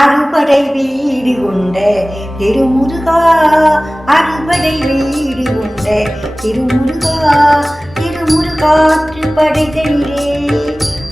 அறுபடை வீடு கொண்ட திருமுருகா அறுபடை வீடு கொண்ட திருமுருகா திருமுருகாற்று படைகளிலே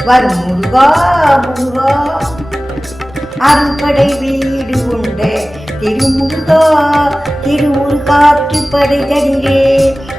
வரும் முருகா முருகா. அறுபடை வீடு கொண்ட திருமுருகா திருமுருகாற்று படைகளிலே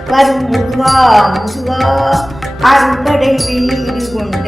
வரும் முருகா முருகா. அறுபடை வீடு கொண்ட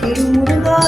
திருமுருகா.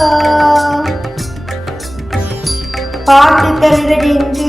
பாட்டு தருவதென்று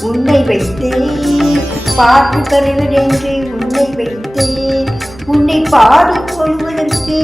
உன்னை வைத்தேன் பாட்டு தருவதென்று உன்னை வைத்தேன் உன்னை பாடிக்கொள்வதற்கு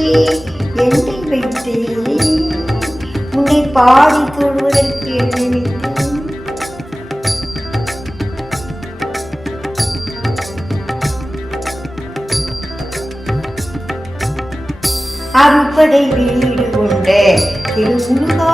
என்னை வைத்தேன் உன்னை பாடிக் கொள்வதற்கு என்னை வைத்தேன் அறுபடை வீடு கொண்ட திருமுருகா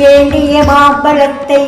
வேண்டிய மாம்பழத்தை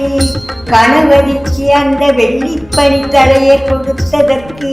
கணவதிக்கு அந்த வெள்ளிப்பனி தலையை கொடுத்ததற்கு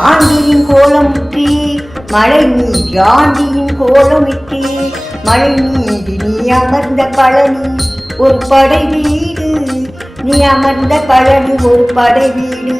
ஆண்டியின் கோலம் முற்றி மழை நீ காந்தியின் கோலமிட்டே மழை நீர் நீ அமர்ந்த பழனி ஒரு படை வீடு. நீ அமர்ந்த பழனி ஒரு படை வீடு.